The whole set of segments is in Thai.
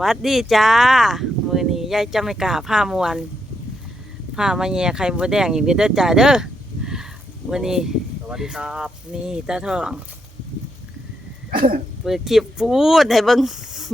วัสดีจ้า มือนี้ยายจะไม่กล้าผ้ามวนผ้ามาแย่ไข่บัวแดงอีกเด้อจ้าเด้อวันนี้ สวัสดีครับ นี่ตาทอง เปิดคลิปพูดให้เบิ่ง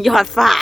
ยอดฝ่า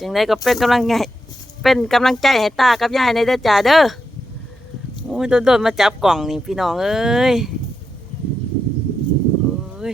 จังไดก็เป็นกำลังไง เป็นกำลังใจให้ตากับยายในเด้อจ้าเด้อ โอ้ยโดนๆมาจับกล่องนี่พี่น้องเอ้ยโอ้ย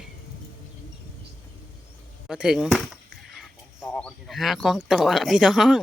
มาถึงของต่อ คนพี่น้องหาของต่อละพี่น้อง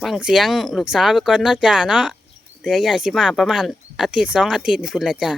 ฟังเสียงลูกสาวไปก่อนนาะจ้าเนาะเดี๋ยวยายสิมาประมาณอาทิตย์สองอาทิตย์นี่พุ่นละจ้า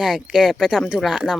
ยายแกไปทำธุระน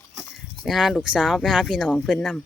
ำไปหาลูกสาวไปหาพี่น้องเพิ่อนนำ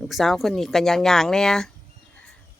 ลูกสาวคนนี้กันอย่างๆเนี่ย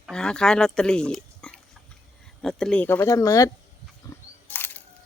ไปหาขายลอตเตอรี่ลอตเตอรี่ก็ไปทำเมิด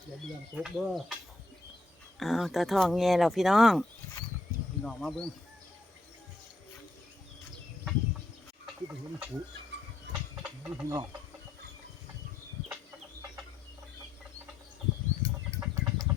อย่าเลี้ยงซุกเด้อ อ้าวตาทองแง่แล้วพี่น้อง พี่น้องมาเบิ่งที่ถึงมันผูนี่พี่น้อง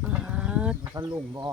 อ้าวมันทันลงบ่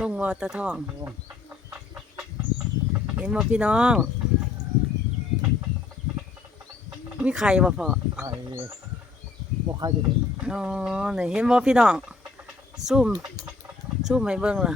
ลงวอตาทองลงเห็นบ่พี่น้อง มีใครบ่พอไข่บ่ไข่จะเด็ดอ๋อนี่เห็นบ่พี่น้องซุ่ม ซุ่มให้เบิ่งล่ะ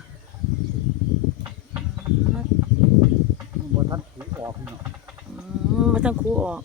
มันบ่ทันผูออกพี่น้องอืมมาทั้งครูออก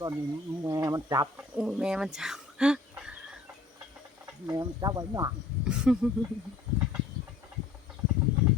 ตอนนี้แม่มันจับ อู้แม่มันจับแม่มันจับไว้หนัง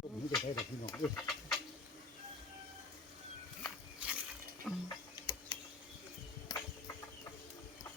ตรงนี้จะได้แต่พี่น้องเอ้ย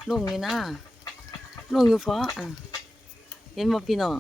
ลงอยู่นะลงอยู่เพราะอะ เห็นบ่พี่น้อง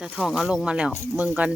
ตาทองเอาลงมาแล้วเบิ่งกัน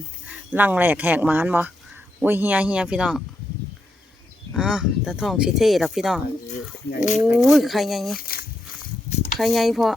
ลังแหลกแหกมานบ่โอ้ยเฮียเฮียพี่น้องอ้าวตาทองสิเท่แล้วพี่น้องไงโอ้ยใหญ่ไข่ใหญ่พอ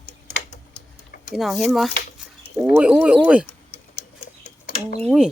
พี่น้องเห็นบ่อุ้ยอุ้ยอุ้ยอุ้ย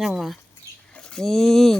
ยังวะนี่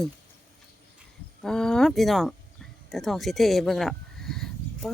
ป๊าดพี่น้องแต่ทองสิเทเบิ่งและป๊า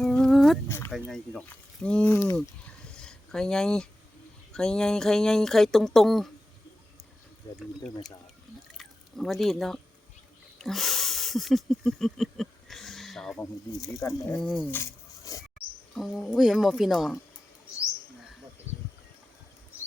ดไข่ไงพี่น้องนี่ไข่ใหญ่ไข่ใหญ่ไข่ใหญ่ไข่ตรงตรงอย่าดีเด้อแม่สาวๆบ่ดีดเนาะสาวบางทีดีคือกันแหละอืมโอ้ยเห็นบ่พี่น้อง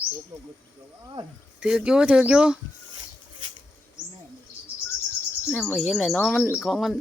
ซุกลงมาถึงแล้วอ้ายถือกอยู่ถือกอยู่ นี่มาเห็นเลยเนาะมันของมัน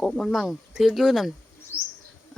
กกมันมั่งถืออยู่นั่น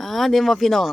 อ่าเดี๋ยวมาพี่น้อง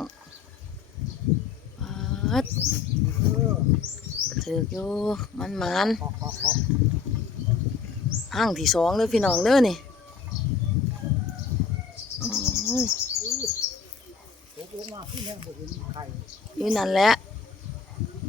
อ่าถืออยู่มันมันห้างที่สองเลยพี่น้องเด้อนี่อยู่นั่นแหละ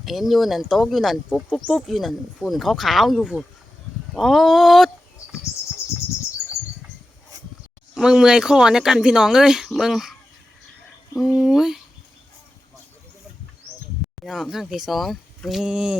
เห็นอยู่นั่นโต๊ะอยู่นั่นปุ๊บปุ๊บปุ๊บอยู่นั่นฝุ่นขาวๆอยู่ฝุ่นโอ๊ด มึงเมื่อยคอเนี่ยกันพี่น้องเอ้ยมึงโอ้ยพี่น้องข้างที่สองนี่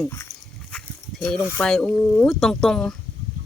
เทลงไปโอ้ยตรงตรง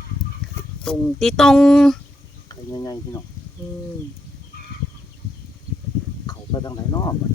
ๆตรงตีตรงไข่ใหญ่ๆพี่น้องอืมเขาไปทางไหนเนาะบัด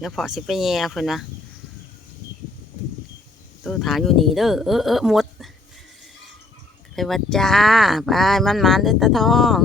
แล้วพอสิไปแย่เพิ่นนะตัวถาอยู่นี่เด้อเออเออหมดไปวัดจ้าไปมันมันๆเด้อตาทอง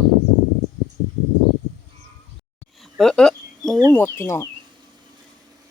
เออเออหมูหมดพี่น้อง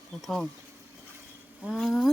ตาทองอ้าว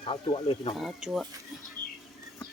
เท้าจั่วเลยพี่น้องขาจั่ว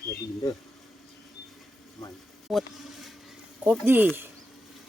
อย่าดีเด้อไม่ครบดี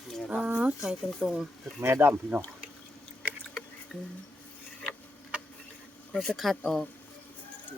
แม่ดอ้าวไข่ตรงตรงำถึกแม่ดำพี่น้องๆอืมเขาจะคัดออก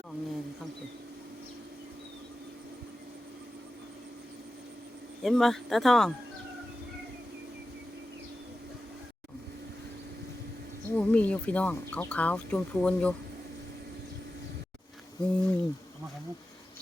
ออกแงนข้างคุณเห็นปะตาทอง อ้มีอยู่พี่น้องขาวๆจุนพูนอยู่นี่เอามาให้นี่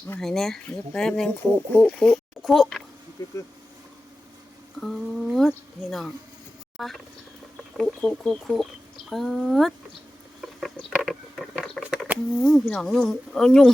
มาให้แน่เดี๋ยวแป๊บนึงคุคุคุคุคือคือเออพี่น้องมาคุคุคุคุเปิดอืมพี่น้องยุ่งเออยุ่ง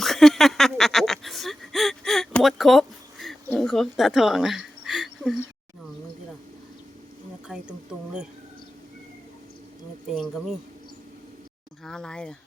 หมดครบเออครบตาทองอะน้องนี่ที่เราเนี่ยไข่ตรงๆเลย เนี่ยงก็มีหาอะไรล่ะ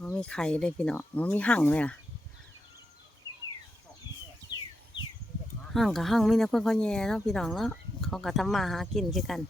มันมีไข่เลยพี่น้องมันมีหั่งเลยล่ะหั่งกับหั่งมีแต่คนเขาแย่เนาะพี่น้องเนาะเขาก็ทำมาหากินคือกัน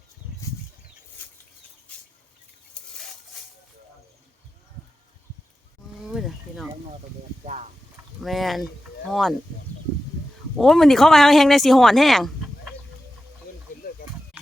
พี่น้องแมนห่อน โอ้ยมันดิเข้ามาแห้งได้สิห่อนแห้ง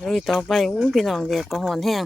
ลุยต่อไปอู้พี่น้องแดดก็ห่อนแห้ง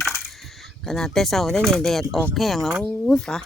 ขนาดแต่เช้าได้เนี่ยแดดออกแห้งแล้วอู้ปะ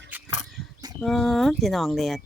อ้าพี่น้องแดด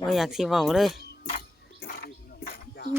ว่าอยากสิเว้าเลยอู้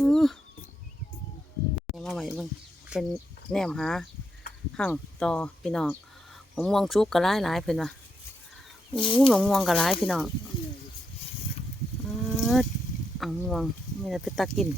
มาใหม่บิ่งเป็นแนมหาหั่งต่อพี่น้องมะม่วงชุกก็หลายหลายเพิ่อนว่าอู้มะม่วงก็หลายพี่น้องเอิดอ่างม่วงไม่ได้ไปตักกิน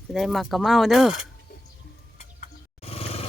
ไปได้มากกะเมาเด้อ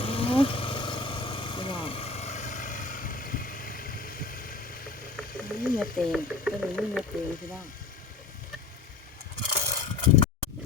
เอาพี่น้องนี่ เตงก็เลยนี่เนื้อเตงพี่น้อง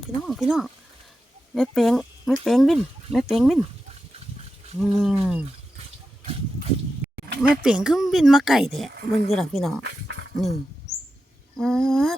พี่น้องพี่น้องแม่เปงแม่เปงบินแม่เปงบินอืมแม่เปงคือมันบินมาไก่แท้เบิ่งดิล่ะพี่น้องนี่อ๋อ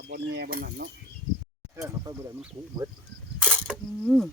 บนแง่บนนั้นเนาะเออเราไปบ่ได้มันคุ้มเบิดอืม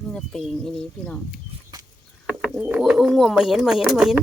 นี่จะเปลงอีนี้พี่น้องโอ้โอ้งวงมาเห็นมาเห็นมาเห็น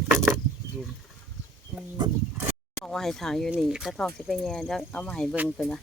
ยืมอืมเอาให้ถ่ายอยู่นี่ถ้าทองสิไปแย่แล้วเอามาให้เบิ่งเพิ่นนะ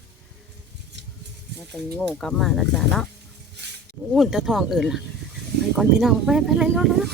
แล้วก็โง่กลับมาแล้วจ้ะเนาะอู้นถ้าทองอื่นล่ะไปก่อนพี่น้องไปไปเลยรถแล้ว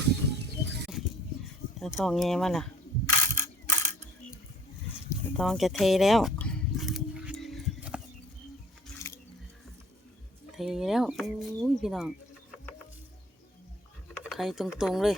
ถ้าทองแย่มาล่ะถ้าทองจะเทแล้ว เทแล้วโอ้ยพี่น้องไข่ตรงๆเลย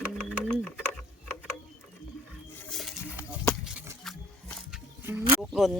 อืมอืม ลูกหล่น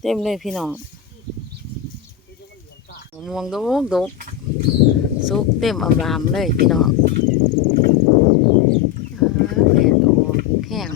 เต็มเลยพี่น้องม่วงดกดกสุกเต็มอำรามเลยพี่น้องอ่าแดดออกแห้ง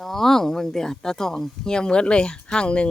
น้องเบิ่งเดี๋ยวตาทองเหี่ยเมือดเลยหั่งหนึ่ง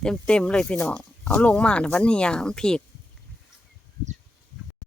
เต็มเต็มเลยพี่น้องเอาลงมาน่ะวันเฮียมันผีก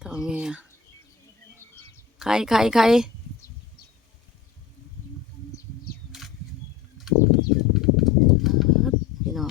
ทองไงอะใครใครใคร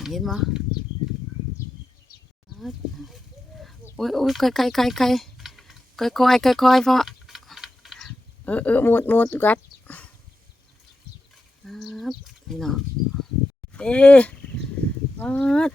เห็นมั้โอ้ยโอ้ยใครใครใครใครค่อยค่อยค่อยค่อยๆเพราะเออเออหมดหมดกัดครับพี่น้องเอ๊ะอ๊าด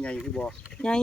ใหญ่ที่บ่ใหญ่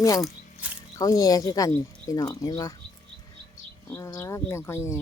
เมียงเขาแย่คือกันนี่พี่น้องเห็นปะอ่าเมียงเขาแย่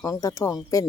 ของตะทองเป็น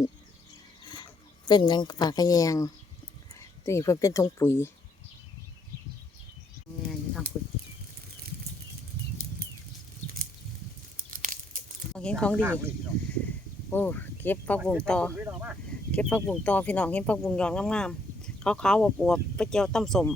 เป็นหยังปากกระแยงตัวนี้เพิ่นเป็นทงปุ๋ยแย่อยู่ทางปุ๋ยของเห็นของดี โอ้เก็บผักบุ้งต่อเก็บผักบุ้งต่อพี่น้องเห็นผักบุ้งยอดงามๆขาวๆอวบๆไปเจียวตำสม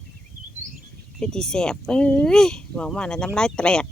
คือตีแสบเอ้ยบอกมาแล้วน้ำลายแตก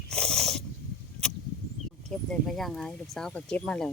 เก็บได้มาอย่างไรลูกสาวก็เก็บมาแล้ว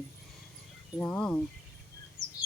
พี่น้อง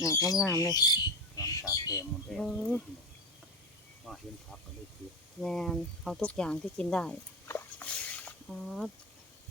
ดอกงามๆเลยหลังจากเต็มหมดแล้วเออมาเห็นพักก็เลยเก็บแมนเอาทุกอย่างที่กินได้อ๋อ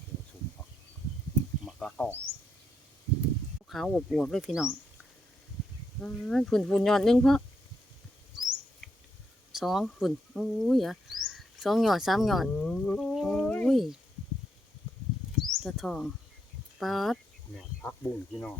เดี๋ยวสุ่มพักหมักละกอกขาวอวบๆเลยพี่น้องอ๋อฝุ่นฝุ่นๆยอดหนึงเพราะสองฝุ่นโอ้ยอะสองหยอดสามหยอดโอ้ยตะทองปาดเนี่ยพักบุ้งพี่น้อง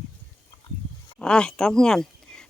ไปกลับเงิน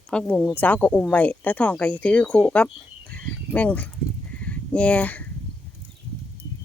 พักบุงลูกสาวก็อุ้มไว้ตะทองก็สิถือคู่กับ แม่งแย่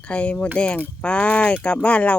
ไข่หมดแดงไปกลับบ้านเรา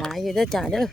หลายอยู่เด้อจ้าเด้อ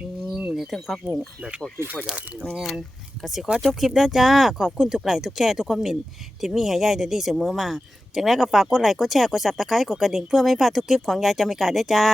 นี่ในเทิงพักบุงแล้วพอกินพออยากพี่น้องแม่นก็สิขอจบคลิปเด้อจ้า ขอบคุณทุกไลค์ทุกแชร์ทุกคอมเมนต์ที่มีให้ยายเดยวดีเสมอมาจังไดก็ฝากกดไลค์กดแชร์กดซับสไครต์กดกระดิ่งเพื่อไม่พลาดทุกคลิปของยายจามิกาด้วยจ้า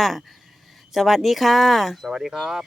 สวัสดีค่ะสวัสดีครับ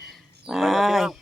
บไปครับพี่ายน้อง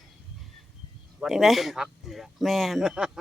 วัดจังได๋เพิ่นพักนี่แหละแม่น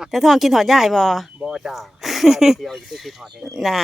แต่ท้องกินหอดยายบ่บ่จ้าไปเที่ยวอยู่ไปคิดฮอดเฮ็ดน่า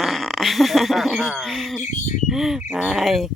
ไป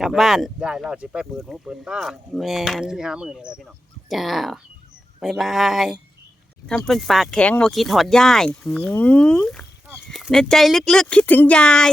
กลับบ้านได้เราสิไปเปิดหูเปิดตาแม่นที่หามื้อนี่แหละพี่น้องจ้าบายบายทำเป็นปากแข็งบ่คิดหอดยายหืมในใจลึกๆคิดถึงยาย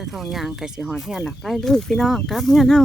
ต่ทองยางไก่สีหอนเฮียนล่ะไปลุยพี่น้องกลับเฮียนเฮา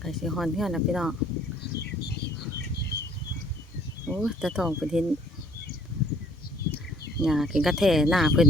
ไก่สีหอนเฮียนล่ะพี่น้องโอ้ต่ทองเป็นเห็นหญ้ากินกระแทหน้าเพิ่น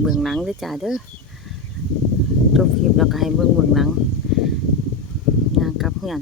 เบื้องหลังด้อจ้าเด้อจบคลิปแล้วก็ให้เบิ่งเบื้องหลังงานกลับเฮือน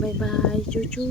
บายบายจุ๊จุ๊